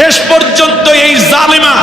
শেষ পর্যন্ত এই জালিমা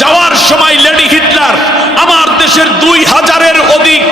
যাওয়ার সময় লেডি হিটলার আমার দেশের দুই হাজারের অধিক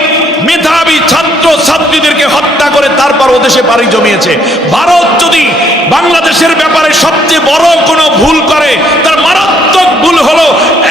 মেধাবী ছাত্র ছাত্রীদেরকে হত্যা করে তারপর ও দেশে পাড়ি জমিয়েছে। ভারত যদি বাংলাদেশের ব্যাপারে সবচেয়ে বড় কোনো ভুল করে, তার মারাত্মক ভুল হলো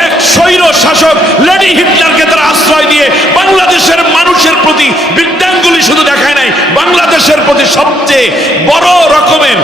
এক স্বৈর শাসক লেডি হিটলারকে তারা আশ্রয় দিয়ে বাংলাদেশের মানুষের প্রতি বিদ্যাঙ্গুলি শুধু দেখায় নাই, বাংলাদেশের প্রতি সবচেয়ে বড় রকমের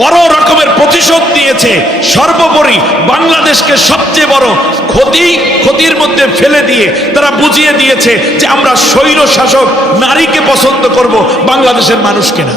বড় রকমের প্রতিশোধ দিয়েছে সর্বোপরি বাংলাদেশকে সবচেয়ে বড় ক্ষতি, ক্ষতির মধ্যে ফেলে দিয়ে তারা বুঝিয়ে দিয়েছে যে আমরা স্বৈর শাসক, নারীকে পছন্দ করব বাংলাদেশের মানুষকে না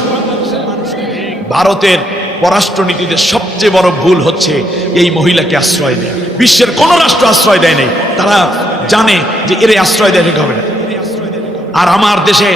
ভারতের পররাষ্ট্রনীতিতে সবচেয়ে বড় ভুল হচ্ছে এই মহিলাকে আশ্রয় দেয়। বিশ্বের কোন রাষ্ট্র আশ্রয় দেয় নাই। তারা জানে যে এর আশ্রয় দেয় হবে না। আর আমার দেশে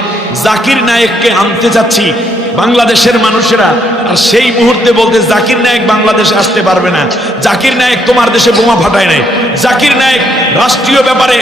জাকির নায়েককে আনতে যাচ্ছি বাংলাদেশের মানুষেরা আর সেই মুহূর্তে বলতে, জাকির নায়েক বাংলাদেশে আসতে পারবে না। জাকির নায়েক তোমার দেশে বোমা ফাটায় নাই। জাকির নায়েক রাষ্ট্রীয় ব্যাপারে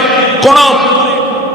কোনো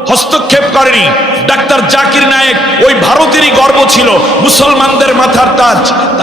হস্তক্ষেপ করেনি। ডাক্তার জাকির নায়েক ওই ভারতেরই গর্ব ছিল। মুসলমানদের মাথার তাজ।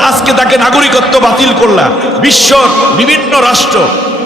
আজকে তাকে নাগরিকত্ব বাতিল করলা। বিশ্বর বিভিন্ন রাষ্ট্র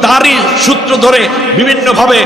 তারই সূত্র ধরে বিভিন্নভাবে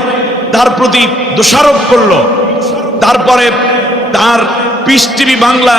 তার প্রতি দোষারোপ করল। তারপরে তার পিস টিভি বাংলা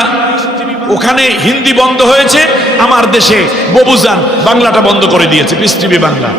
ওখানে হিন্দি বন্ধ হয়েছে, আমার দেশে ববুজান বাংলাটা বন্ধ করে দিয়েছে পিস টিভি বাংলা।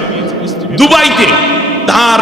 দুবাইতে তার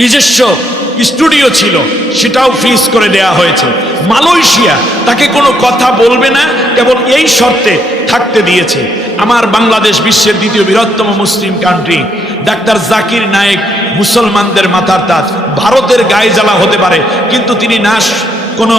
নিজস্ব স্টুডিও ছিল, সেটাও ফ্রিজ করে দেয়া হয়েছে। মালয়েশিয়া তাকে কোনো কথা বলবে না, কেবল এই শর্তে থাকতে দিয়েছে। আমার বাংলাদেশ বিশ্বের দ্বিতীয় বৃহত্তম Muslim country doctor Zakir Naik মুসলমানদের মাথার তাজ। ভারতের গায়ে জ্বালা হতে পারে, কিন্তু তিনি না কোনো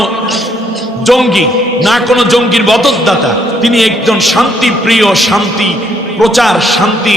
জঙ্গি, না কোনো জঙ্গির বদতদাতা তিনি একজন শান্তি প্রিয় শান্তি প্রচার, শান্তি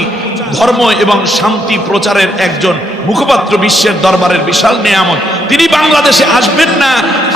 ধর্ম এবং শান্তি প্রচারের একজন মুখপাত্র বিশ্বের দরবারের বিশাল নিয়ামত। তিনি বাংলাদেশে আসবেন না?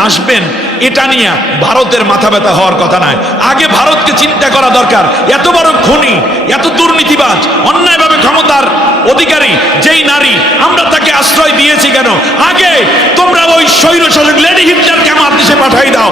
আসবেন। এটা নিয়ে ভারতের মাথা ব্যথা হওয়ার কথা নয়। আগে ভারতকে চিন্তা করা দরকার। এত বড় খনি, এত দুর্নীতিবাজ, অন্যায়ভাবে ক্ষমতার অধিকারী, যেই নারী, আমরা তাকে আশ্রয় দিয়েছি কেন? আগে তোমরা ওই স্বৈর শাসক লেডি হিটলারকে আমার দেশে পাঠাই দাও।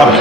হবে।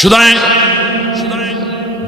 সুতরাং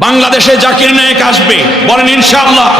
বাংলাদেশে জাকির নায়ক আসবে বলেন ইনশাআল্লাহ।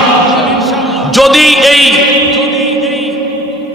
যদি এই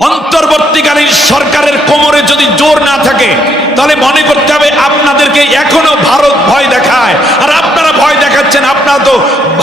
অন্তর্বর্তীকালীন সরকারের কোমরে যদি জোর না থাকে, তাহলে মনে করতে হবে আপনাদেরকে এখনও ভারত ভয় দেখায়। আর দেখাচ্ছেন আপনারা তো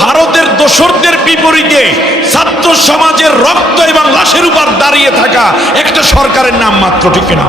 ভারতের দোসরদের বিপরীতে ছাত্র সমাজের রক্ত এবং লাশের উপর দাঁড়িয়ে থাকা একটা সরকারের নাম মাত্র, ঠিক না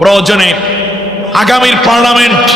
প্রয়োজনে আগামীর পার্লামেন্ট,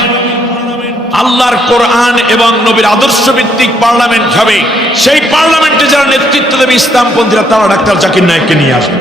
আল্লাহর কোরআন এবং নবীর আদর্শ ভিত্তিক পার্লামেন্ট হবে। সেই পার্লামেন্টে যারা নেতৃত্ব দেবে ইসলামপন্থীরা, তারা ডাক্তার জাকির নায়ককে নিয়ে আসবে।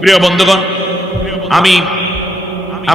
প্রিয় বন্ধুগণ, আমি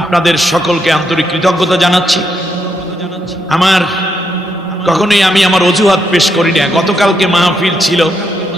আপনাদের সকলকে আন্তরিক কৃতজ্ঞতা জানাচ্ছি। আমার, কখনোই আমি আমার অজুহাত পেশ করি না গতকালকে মাহফিল ছিল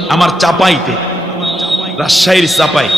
আমার চাপাইতে, রাজশাহীর চাপাই।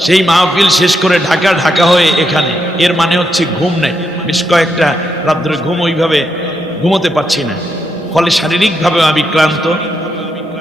সেই মাহফিল শেষ করে ঢাকা ঢাকা হয়ে এখানে। এর মানে হচ্ছে ঘুম নেই। বেশ কয়েকটা রাত্রে ঘুম ওইভাবে ঘুমোতে পারছি না। ফলে শারীরিকভাবে আমি ক্লান্ত।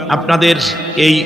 আপনাদের এই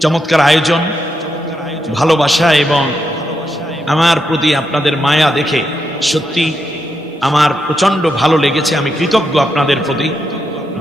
চমৎকার আয়োজন, ভালোবাসা এবং আমার প্রতি আপনাদের মায়া দেখে সত্যি আমার প্রচণ্ড ভালো লেগেছে, আমি কৃতজ্ঞ আপনাদের প্রতি।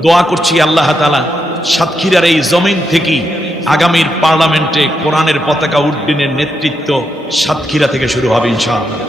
দোয়া করছি আল্লাহ তালা সাতক্ষীরার এই জমিন থেকেই আগামীর পার্লামেন্টে কোরআনের পতাকা উড্ডীনের নেতৃত্ব সাতক্ষীরা থেকে শুরু হবে ইনশাআল্লাহ।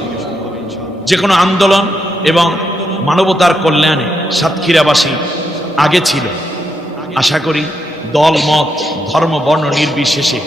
যে কোনো আন্দোলন এবং মানবতার কল্যাণে সাতক্ষীরাবাসী আগে ছিল। আশা করি দল, মত, ধর্ম, বর্ণ নির্বিশেষে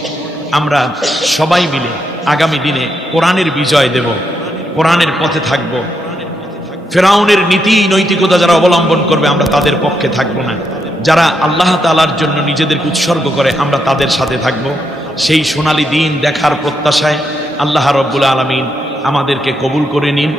আমরা সবাই মিলে আগামী দিনে কোরআনের বিজয় দেব, কোরআনের পথে থাকব। ফেরাউনের নীতি, নৈতিকতা যারা অবলম্বন করবে, আমরা তাদের পক্ষে থাকব না। যারা আল্লাহ তালার জন্য নিজেদেরকে উৎসর্গ করে, আমরা তাদের সাথে থাকব। সেই সোনালি দিন দেখার প্রত্যাশায় আল্লাহ রব্বুল আলমিন আমাদেরকে কবুল করে নিন।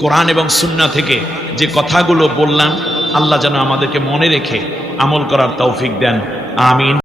কোরআন এবং সুন্না থেকে যে কথাগুলো বললাম, আল্লাহ যেন আমাদেরকে মনে রেখে আমল করার তৌফিক দেন। আমিন।